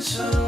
so